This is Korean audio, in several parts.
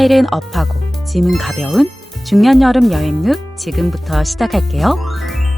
스타일은 업하고 짐은 가벼운 중년 여름 여행 룩 지금부터 시작할게요.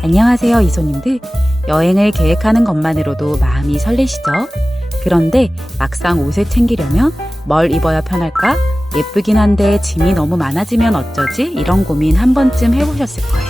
안녕하세요 이소님들. 여행을 계획하는 것만으로도 마음이 설레시죠? 그런데 막상 옷을 챙기려면 뭘 입어야 편할까? 예쁘긴 한데 짐이 너무 많아지면 어쩌지? 이런 고민 한 번쯤 해보셨을 거예요.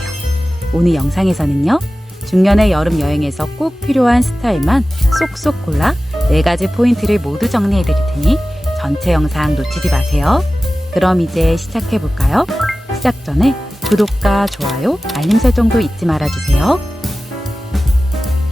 오늘 영상에서는요. 중년의 여름 여행에서 꼭 필요한 스타일만 쏙쏙 골라 네 가지 포인트를 모두 정리해 드릴 테니 전체 영상 놓치지 마세요. 그럼 이제 시작해 볼까요? 시작 전에 구독과 좋아요, 알림 설정도 잊지 말아 주세요.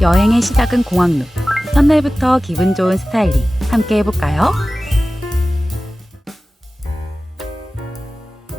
여행의 시작은 공항로. 첫날부터 기분 좋은 스타일링 함께 해볼까요?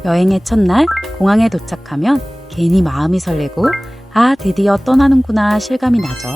여행의 첫날 공항에 도착하면 괜히 마음이 설레고 아 드디어 떠나는구나 실감이 나죠.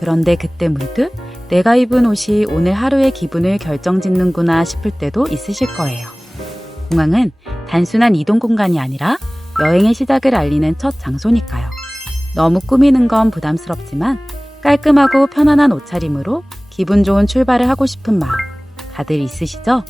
그런데 그때 문득 내가 입은 옷이 오늘 하루의 기분을 결정짓는구나 싶을 때도 있으실 거예요. 공항은 단순한 이동 공간이 아니라 여행의 시작을 알리는 첫 장소니까요. 너무 꾸미는 건 부담스럽지만 깔끔하고 편안한 옷차림으로 기분 좋은 출발을 하고 싶은 마음 다들 있으시죠?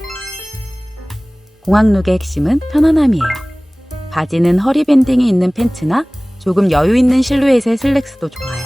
공항룩의 핵심은 편안함이에요. 바지는 허리 밴딩이 있는 팬츠나 조금 여유 있는 실루엣의 슬랙스도 좋아요.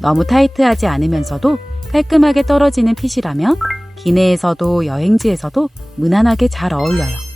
너무 타이트하지 않으면서도 깔끔하게 떨어지는 핏이라면 기내에서도 여행지에서도 무난하게 잘 어울려요.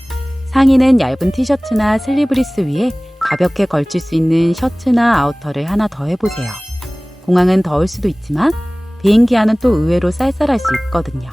상의는 얇은 티셔츠나 슬리브리스 위에 가볍게 걸칠 수 있는 셔츠나 아우터를 하나 더 해보세요. 공항은 더울 수도 있지만 비행기 안은 또 의외로 쌀쌀할 수 있거든요.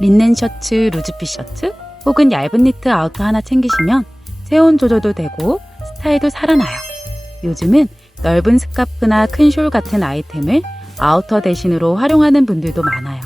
린넨 셔츠, 루즈핏 셔츠 혹은 얇은 니트 아우터 하나 챙기시면 체온 조절도 되고 스타일도 살아나요. 요즘은 넓은 스카프나 큰 숄 같은 아이템을 아우터 대신으로 활용하는 분들도 많아요.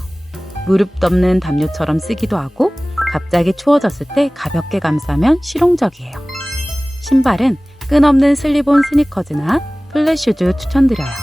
무릎 덮는 담요처럼 쓰기도 하고 갑자기 추워졌을 때 가볍게 감싸면 실용적이에요. 신발은 끈없는 슬리본 스니커즈나 플랫슈즈 추천드려요.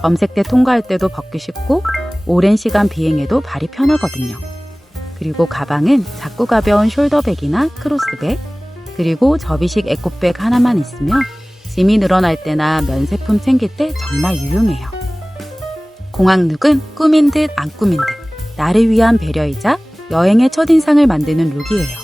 검색대 통과할 때도 벗기 쉽고 오랜 시간 비행해도 발이 편하거든요. 그리고 가방은 작고 가벼운 숄더백이나 크로스백, 그리고 접이식 에코백 하나만 있으면 짐이 늘어날 때나 면세품 챙길 때 정말 유용해요. 공항룩은 꾸민 듯 안 꾸민 듯 나를 위한 배려이자 여행의 첫인상을 만드는 룩이에요.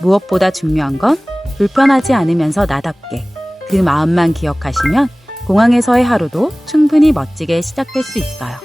무엇보다 중요한 건 불편하지 않으면서 나답게 그 마음만 기억하시면 공항에서의 하루도 충분히 멋지게 시작될 수 있어요.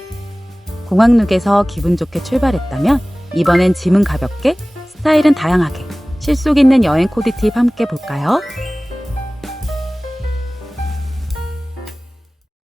공항룩에서 기분 좋게 출발했다면 이번엔 짐은 가볍게, 스타일은 다양하게, 실속 있는 여행 코디 팁 함께 볼까요?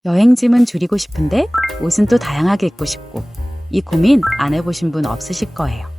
여행 짐은 줄이고 싶은데 옷은 또 다양하게 입고 싶고 이 고민 안 해보신 분 없으실 거예요.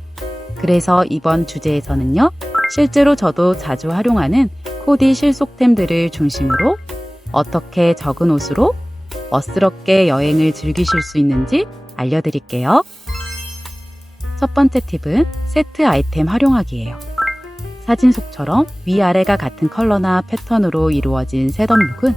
그래서 이번 주제에서는요, 실제로 저도 자주 활용하는 코디 실속템들을 중심으로 어떻게 적은 옷으로 멋스럽게 여행을 즐기실 수 있는지 알려드릴게요. 첫 번째 팁은 세트 아이템 활용하기예요. 사진 속처럼 위아래가 같은 컬러나 패턴으로 이루어진 셋업룩은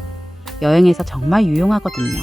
여행에서 정말 유용하거든요.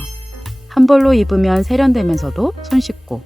한 벌로 입으면 세련되면서도 손쉽고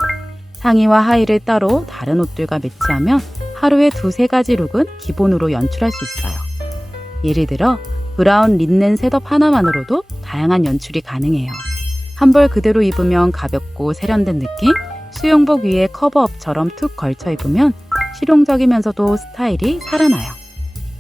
상의와 하의를 따로 다른 옷들과 매치하면 하루에 두세 가지 룩은 기본으로 연출할 수 있어요. 예를 들어 브라운 린넨 셋업 하나만으로도 다양한 연출이 가능해요. 한벌 그대로 입으면 가볍고 세련된 느낌, 수영복 위에 커버업처럼 툭 걸쳐 입으면 실용적이면서도 스타일이 살아나요.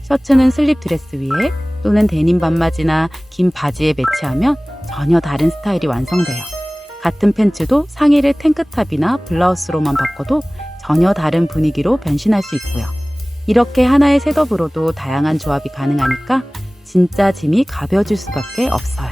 셔츠는 슬립 드레스 위에 또는 데님 반바지나 긴 바지에 매치하면 전혀 다른 스타일이 완성돼요. 같은 팬츠도 상의를 탱크탑이나 블라우스로만 바꿔도 전혀 다른 분위기로 변신할 수 있고요. 이렇게 하나의 셋업으로도 다양한 조합이 가능하니까 진짜 짐이 가벼워질 수밖에 없어요.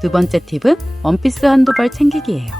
두 번째 팁은 원피스 한두 벌 챙기기예요.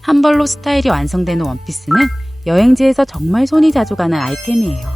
한 벌로 스타일이 완성되는 원피스는 여행지에서 정말 손이 자주 가는 아이템이에요.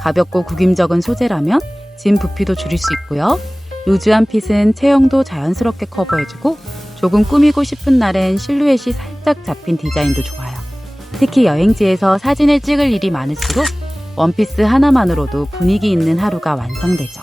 가볍고 구김적인 소재라면 짐 부피도 줄일 수 있고요. 루즈한 핏은 체형도 자연스럽게 커버해주고 조금 꾸미고 싶은 날엔 실루엣이 살짝 잡힌 디자인도 좋아요. 특히 여행지에서 사진을 찍을 일이 많을수록 원피스 하나만으로도 분위기 있는 하루가 완성되죠.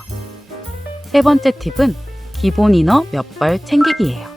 세 번째 팁은 기본 이너 몇 벌 챙기기예요.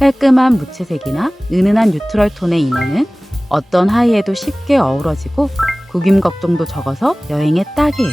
깔끔한 무채색이나 은은한 뉴트럴 톤의 이너는 어떤 하의에도 쉽게 어우러지고 구김 걱정도 적어서 여행에 딱이에요.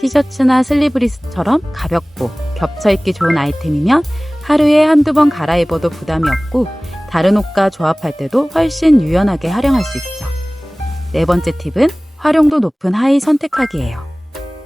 티셔츠나 슬리브리스처럼 가볍고 겹쳐입기 좋은 아이템이면 하루에 한두 번 갈아입어도 부담이 없고 다른 옷과 조합할 때도 훨씬 유연하게 활용할 수 있죠. 네 번째 팁은 활용도 높은 하의 선택하기예요.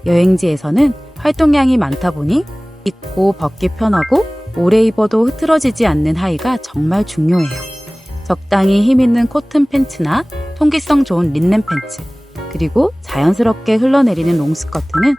여행지에서는 활동량이 많다 보니 입고 벗기 편하고 오래 입어도 흐트러지지 않는 하의가 정말 중요해요. 적당히 힘 있는 코튼 팬츠나 통기성 좋은 린넨 팬츠, 그리고 자연스럽게 흘러내리는 롱스커트는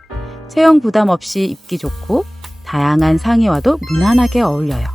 체형 부담 없이 입기 좋고 다양한 상의와도 무난하게 어울려요.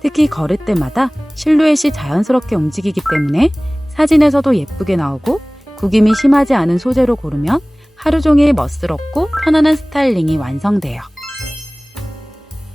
특히 걸을 때마다 실루엣이 자연스럽게 움직이기 때문에 사진에서도 예쁘게 나오고 구김이 심하지 않은 소재로 고르면 하루 종일 멋스럽고 편안한 스타일링이 완성돼요.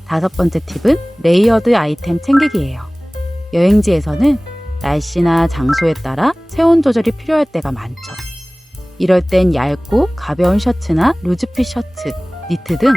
다섯 번째 팁은 레이어드 아이템 챙기기예요. 여행지에서는 날씨나 장소에 따라 체온 조절이 필요할 때가 많죠. 이럴 땐 얇고 가벼운 셔츠나 루즈핏 셔츠, 니트 등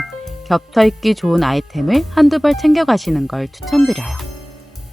겹쳐 입기 좋은 아이템을 한두 벌 챙겨가시는 걸 추천드려요.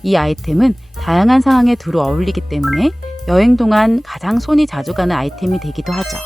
이 아이템은 다양한 상황에 두루 어울리기 때문에 여행 동안 가장 손이 자주 가는 아이템이 되기도 하죠.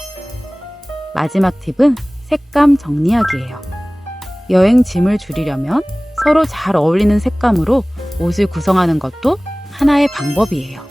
마지막 팁은 색감 정리하기예요. 여행 짐을 줄이려면 서로 잘 어울리는 색감으로 옷을 구성하는 것도 하나의 방법이에요.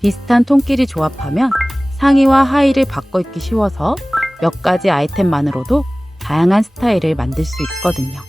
비슷한 톤끼리 조합하면 상의와 하의를 바꿔 입기 쉬워서 몇 가지 아이템만으로도 다양한 스타일을 만들 수 있거든요.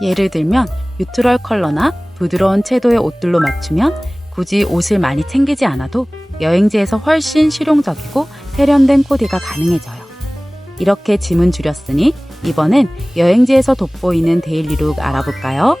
예를 들면 뉴트럴 컬러나 부드러운 채도의 옷들로 맞추면 굳이 옷을 많이 챙기지 않아도 여행지에서 훨씬 실용적이고 세련된 코디가 가능해져요. 이렇게 짐은 줄였으니 이번엔 여행지에서 돋보이는 데일리룩 알아볼까요?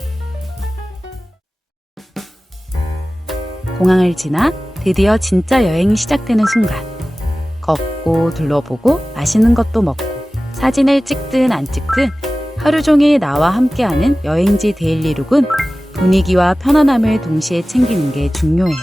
공항을 지나 드디어 진짜 여행이 시작되는 순간. 걷고 둘러보고 맛있는 것도 먹고 사진을 찍든 안 찍든 하루 종일 나와 함께하는 여행지 데일리룩은 분위기와 편안함을 동시에 챙기는 게 중요해요.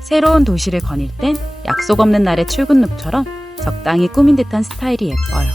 새로운 도시를 거닐 땐 약속 없는 날의 출근 룩처럼 적당히 꾸민 듯한 스타일이 예뻐요.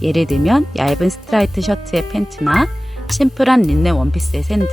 예를 들면 얇은 스트라이트 셔츠에 팬츠나 심플한 린넨 원피스에 샌들.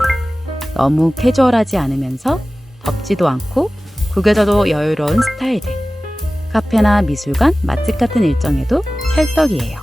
너무 캐주얼하지 않으면서 덥지도 않고 구겨져도 여유로운 스타일들. 카페나 미술관, 맛집 같은 일정에도 찰떡이에요.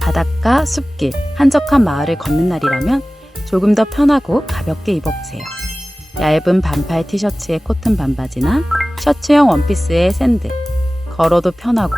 바닷가, 숲길, 한적한 마을을 걷는 날이라면 조금 더 편하고 가볍게 입어보세요. 얇은 반팔 티셔츠에 코튼 반바지나 셔츠형 원피스에 샌들. 걸어도 편하고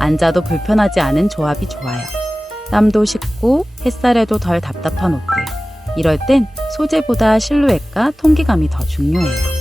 앉아도 불편하지 않은 조합이 좋아요. 땀도 식고 햇살에도 덜 답답한 옷들. 이럴 땐 소재보다 실루엣과 통기감이 더 중요해요.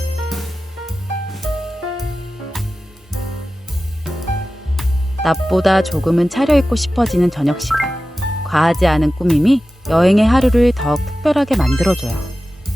낮보다 조금은 차려입고 싶어지는 저녁 시간. 과하지 않은 꾸밈이 여행의 하루를 더욱 특별하게 만들어줘요.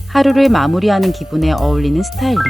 하루를 마무리하는 기분에 어울리는 스타일링.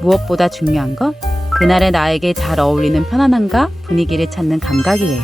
무엇보다 중요한 건 그날의 나에게 잘 어울리는 편안함과 분위기를 찾는 감각이에요.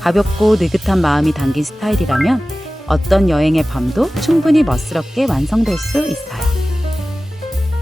가볍고 느긋한 마음이 담긴 스타일이라면 어떤 여행의 밤도 충분히 멋스럽게 완성될 수 있어요.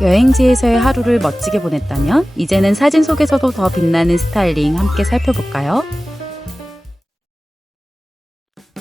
여행지에서의 하루를 멋지게 보냈다면 이제는 사진 속에서도 더 빛나는 스타일링 함께 살펴볼까요?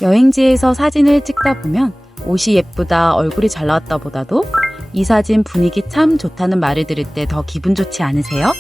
여행지에서 사진을 찍다 보면 옷이 예쁘다, 얼굴이 잘 나왔다 보다도 이 사진 분위기 참 좋다는 말을 들을 때 더 기분 좋지 않으세요?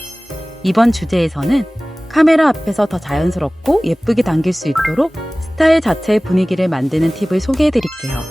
이번 주제에서는 카메라 앞에서 더 자연스럽고 예쁘게 담길 수 있도록 스타일 자체의 분위기를 만드는 팁을 소개해 드릴게요.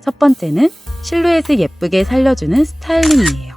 첫 번째는 실루엣을 예쁘게 살려주는 스타일링이에요.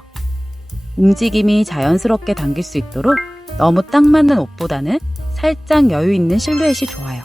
움직임이 자연스럽게 담길 수 있도록 너무 딱 맞는 옷보다는 살짝 여유 있는 실루엣이 좋아요.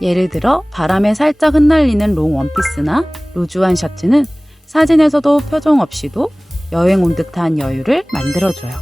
예를 들어 바람에 살짝 흩날리는 롱 원피스나 루즈한 셔츠는 사진에서도 표정 없이도 여행 온 듯한 여유를 만들어줘요.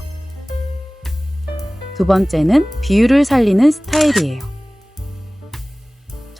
두 번째는 비율을 살리는 스타일이에요.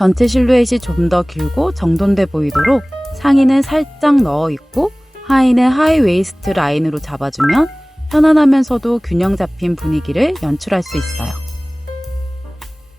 전체 실루엣이 좀 더 길고 정돈돼 보이도록 상의는 살짝 넣어 입고 하의는 하이 웨이스트 라인으로 잡아주면 편안하면서도 균형 잡힌 분위기를 연출할 수 있어요.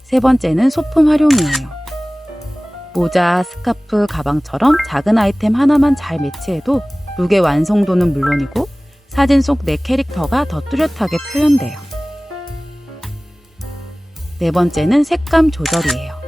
세 번째는 소품 활용이에요. 모자, 스카프, 가방처럼 작은 아이템 하나만 잘 매치해도 룩의 완성도는 물론이고 사진 속 내 캐릭터가 더 뚜렷하게 표현돼요. 네 번째는 색감 조절이에요.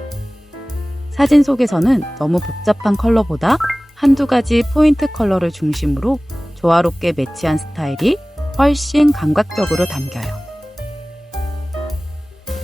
사진 속에서는 너무 복잡한 컬러보다 한두 가지 포인트 컬러를 중심으로 조화롭게 매치한 스타일이 훨씬 감각적으로 담겨요.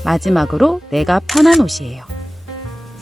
마지막으로 내가 편한 옷이에요.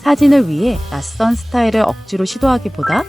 사진을 위해 낯선 스타일을 억지로 시도하기보다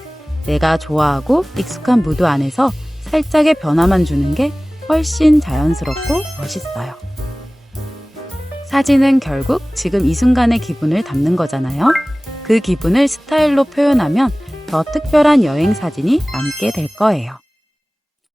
내가 좋아하고 익숙한 무드 안에서 살짝의 변화만 주는 게 훨씬 자연스럽고 멋있어요. 사진은 결국 지금 이 순간의 기분을 담는 거잖아요. 그 기분을 스타일로 표현하면 더 특별한 여행 사진이 남게 될 거예요.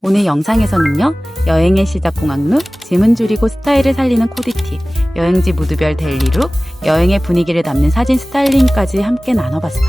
오늘 영상에서는요, 여행의 시작 공항룩, 짐은 줄이고 스타일을 살리는 코디티, 여행지 무드별 데일리룩, 여행의 분위기를 담는 사진 스타일링까지 함께 나눠봤어요.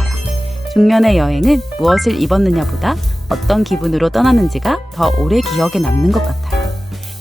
중년의 여행은 무엇을 입었느냐보다 어떤 기분으로 떠나는지가 더 오래 기억에 남는 것 같아요.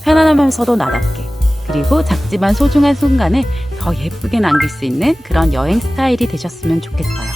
편안하면서도 나답게, 그리고 작지만 소중한 순간을 더 예쁘게 남길 수 있는 그런 여행 스타일이 되셨으면 좋겠어요.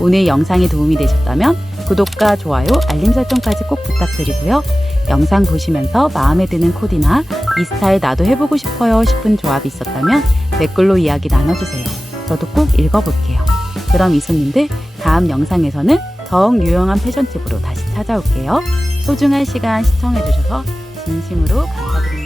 오늘 영상이 도움이 되셨다면 구독과 좋아요, 알림 설정까지 꼭 부탁드리고요. 영상 보시면서 마음에 드는 코디나 이 스타일 나도 해보고 싶어요 싶은 조합이 있었다면 댓글로 이야기 나눠주세요. 저도 꼭 읽어볼게요. 그럼 이소님들 다음 영상에서는 더욱 유용한 패션 팁으로 다시 찾아올게요. 소중한 시간 시청해주셔서 진심으로 감사드립니다.